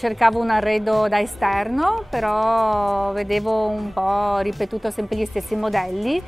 cercavo un arredo da esterno, però vedevo un po' ripetuto sempre gli stessi modelli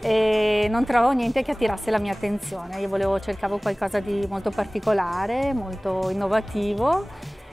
e non trovavo niente che attirasse la mia attenzione. Io volevo, cercavo qualcosa di molto particolare, molto innovativo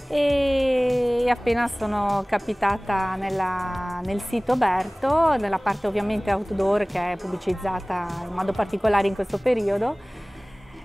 e appena sono capitata nella, nel sito Berto, nella parte ovviamente outdoor che è pubblicizzata in modo particolare in questo periodo,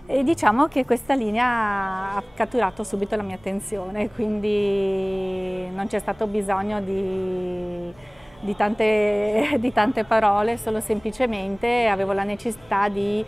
e diciamo che questa linea ha catturato subito la mia attenzione, quindi non c'è stato bisogno di, di, tante, di, tante, parole, solo semplicemente avevo la necessità di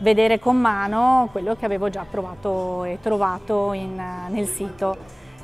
vedere con mano quello che avevo già provato e trovato in, nel sito.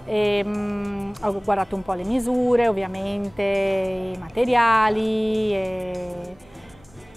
E, um, ho guardato un po' le misure, ovviamente, i materiali. E,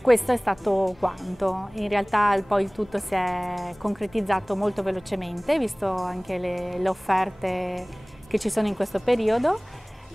questo è stato quanto, in realtà poi tutto si è concretizzato molto velocemente, visto anche le, le offerte che ci sono in questo periodo.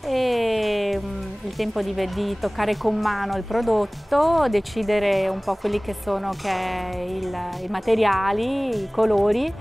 E um, il tempo di, di, toccare con mano il prodotto, decidere un po' quelli che sono che il, i materiali, i colori.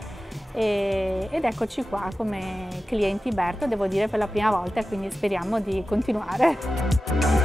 E, ed eccoci qua come clienti Berto, devo dire per la prima volta, quindi speriamo di continuare.